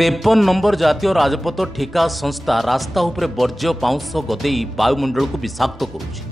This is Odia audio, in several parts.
ତେପନ ନମ୍ବର ଜାତୀୟ ରାଜପଥ ଠିକା ସଂସ୍ଥା ରାସ୍ତା ଉପରେ ବର୍ଜ୍ୟ ପାଉଁଶ ଗଦେଇ ବାୟୁମଣ୍ଡଳକୁ ବିଷାକ୍ତ କରୁଛି।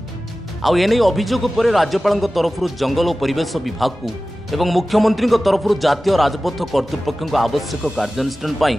ଆଉ ଏନେଇ ଅଭିଯୋଗ ପରେ ରାଜ୍ୟପାଳଙ୍କ ତରଫରୁ ଜଙ୍ଗଲ ଓ ପରିବେଶ ବିଭାଗକୁ ଏବଂ ମୁଖ୍ୟମନ୍ତ୍ରୀଙ୍କ ତରଫରୁ ଜାତୀୟ ରାଜପଥ କର୍ତ୍ତୃପକ୍ଷଙ୍କ ଆବଶ୍ୟକ କାର୍ଯ୍ୟାନୁଷ୍ଠାନ ପାଇଁ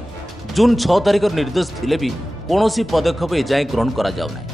ଜୁନ୍ ଛଅ ତାରିଖର ନିର୍ଦ୍ଦେଶ ଥିଲେ ବି କୌଣସି ପଦକ୍ଷେପ ଏଯାଏଁ ଗ୍ରହଣ କରାଯାଉନାହିଁ।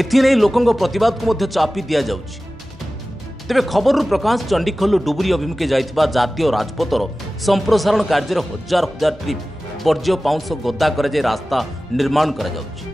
ଏଥିନେଇ ଲୋକଙ୍କ ପ୍ରତିବାଦକୁ ମଧ୍ୟ ଚାପି ଦିଆଯାଉଛି। ତେବେ ଖବରରୁ ପ୍ରକାଶ ଚଣ୍ଡିଖୋଲରୁ ଡୁବୁରି ଅଭିମୁଖେ ଯାଇଥିବା ଜାତୀୟ ରାଜପଥର ସମ୍ପ୍ରସାରଣ କାର୍ଯ୍ୟରେ ହଜାର ହଜାର ଟ୍ରିପ୍ ବର୍ଜ୍ୟ ପାଉଁଶ ଗଦା କରାଯାଇ ରାସ୍ତା ନିର୍ମାଣ କରାଯାଉଛି।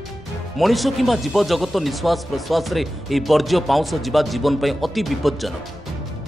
ମଣିଷ କିମ୍ବା ଜୀବଜଗତ ନିଶ୍ୱାସ ପ୍ରଶ୍ୱାସରେ ଏହି ବର୍ଜ୍ୟ ପାଉଁଶ ଯିବା ଜୀବନ ପାଇଁ ଅତି ବିପଜ୍ଜନକ।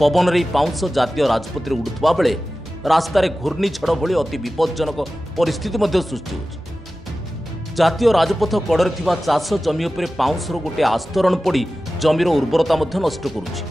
ପବନରେ ଏହି ପାଉଁଶ ଜାତୀୟ ରାଜପଥରେ ଉଡ଼ୁଥିବା ବେଳେ ରାସ୍ତାରେ ଘୂର୍ଣ୍ଣିଝଡ଼ ଭଳି ଅତି ବିପଜ୍ଜନକ ପରିସ୍ଥିତି ମଧ୍ୟ ସୃଷ୍ଟି ହେଉଛି। ଜାତୀୟ ରାଜପଥ କଡ଼ରେ ଥିବା ଚାଷ ଜମି ଉପରେ ପାଉଁଶର ଗୋଟିଏ ଆସ୍ତରଣ ପଡ଼ି ଜମିର ଉର୍ବରତା ମଧ୍ୟ ନଷ୍ଟ କରୁଛି।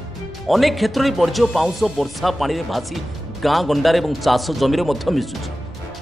ଅନେକ କ୍ଷେତ୍ରରେ ବର୍ଜ୍ୟ ପାଉଁଶ ବର୍ଷା ପାଣିରେ ଭାସି ଗାଁ ଗଣ୍ଡାରେ ଏବଂ ଚାଷ ଜମିରେ ମଧ୍ୟ ମିଶୁଛି।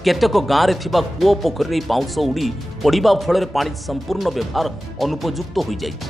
କେତେକ ଗାଁରେ ଥିବା କୂଅ ପୋଖରୀରେ ପାଉଁଶ ଉଡ଼ି ପଡ଼ିବା ଫଳରେ ପାଣି ସମ୍ପୂର୍ଣ୍ଣ ବ୍ୟବହାର ଅନୁପଯୁକ୍ତ ହୋଇଯାଇଛି।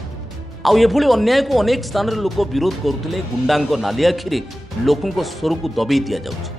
ଆଉ ଏଭଳି ଅନ୍ୟାୟକୁ ଅନେକ ସ୍ଥାନରେ ଲୋକ ବିରୋଧ କରୁଥିଲେ। ଗୁଣ୍ଡାଙ୍କ ନାଲି ଆଖିରେ ଲୋକଙ୍କ ସ୍ୱରକୁ ଦବେଇ ଦିଆଯାଉଛି।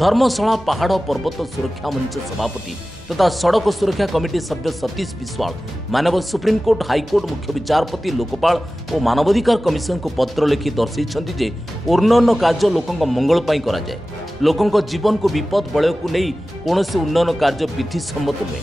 ଧର୍ମଶାଳା ପାହାଡ଼ ପର୍ବତ ସୁରକ୍ଷା ମଞ୍ଚ ସଭାପତି ତଥା ସଡ଼କ ସୁରକ୍ଷା କମିଟି ସଭ୍ୟ ସତୀଶ ବିଶ୍ୱାଳ ମାନବ ସୁପ୍ରିମକୋର୍ଟ ହାଇକୋର୍ଟ ମୁଖ୍ୟ ବିଚାରପତି ଲୋକପାଳ ଓ ମାନବାଧିକାର କମିଶନଙ୍କୁ ପତ୍ର ଲେଖି ଦର୍ଶାଇଛନ୍ତି ଯେ ଉନ୍ନୟନ କାର୍ଯ୍ୟ ଲୋକଙ୍କ ମଙ୍ଗଳ ପାଇଁ କରାଯାଏ। ଲୋକଙ୍କ ଜୀବନକୁ ବିପଦ ବଳୟକୁ ନେଇ କୌଣସି ଉନ୍ନୟନ କାର୍ଯ୍ୟ ବିଧିସମ୍ମତ ନୁହେଁ।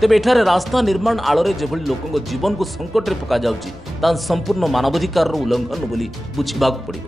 ତେବେ ଏଠାରେ ରାସ୍ତା ନିର୍ମାଣ ଆଳରେ ଯେଭଳି ଲୋକଙ୍କ ଜୀବନକୁ ସଙ୍କଟରେ ପକାଯାଉଛି ତାହା ସମ୍ପୂର୍ଣ୍ଣ ମାନବାଧିକାରର ଉଲ୍ଲଂଘନ ବୋଲି ବୁଝିବାକୁ ପଡ଼ିବ।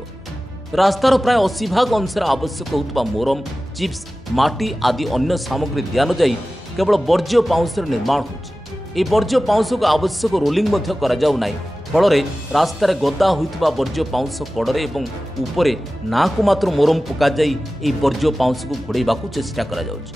ରାସ୍ତାର ପ୍ରାୟ ଅଶୀ ଭାଗ ଅଂଶରେ ଆବଶ୍ୟକ ହେଉଥିବା ମୋରମ ଚିପ୍ସ ମାଟି ଆଦି ଅନ୍ୟ ସାମଗ୍ରୀ ଦିଆନଯାଇ କେବଳ ବର୍ଜ୍ୟ ପାଉଁଶରେ ନିର୍ମାଣ ହେଉଛି। ଏହି ବର୍ଜ୍ୟ ପାଉଁଶକୁ ଆବଶ୍ୟକ ରୋଲିଂ ମଧ୍ୟ କରାଯାଉ ନାହିଁ ଫଳରେ ରାସ୍ତାରେ ଗଦା ହୋଇଥିବା ବର୍ଜ୍ୟ ପାଉଁଶ କଡ଼ରେ ଏବଂ ଉପରେ ନାଁକୁ ମାତ୍ର ମୋରମ ପକାଯାଇ ଏହି ବର୍ଜ୍ୟ ପାଉଁଶକୁ ଘୋଡ଼ାଇବାକୁ ଚେଷ୍ଟା କରାଯାଉଛି।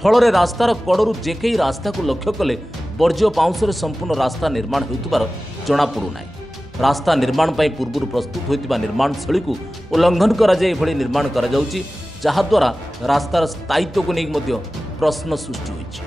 ଫଳରେ ରାସ୍ତାର କଡ଼ରୁ ଯେ କେହି ରାସ୍ତାକୁ ଲକ୍ଷ୍ୟ କଲେ ବର୍ଜ୍ୟ ପାଉଁଶରେ ସମ୍ପୂର୍ଣ୍ଣ ରାସ୍ତା ନିର୍ମାଣ ହେଉଥିବାର ଜଣାପଡ଼ୁନାହିଁ। ରାସ୍ତା ନିର୍ମାଣ ପାଇଁ ପୂର୍ବରୁ ପ୍ରସ୍ତୁତ ହୋଇଥିବା ନିର୍ମାଣସ୍ଥଳୀକୁ ଶୈଳୀକୁ ଉଲ୍ଲଙ୍ଘନ କରାଯାଇ ଏଭଳି ନିର୍ମାଣ କରାଯାଉଛି ଯାହାଦ୍ୱାରା ରାସ୍ତାର ସ୍ଥାୟିତ୍ୱକୁ ନେଇ ମଧ୍ୟ ପ୍ରଶ୍ନ ସୃଷ୍ଟି ହୋଇଛି।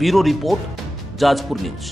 Bureau report Jajpur news.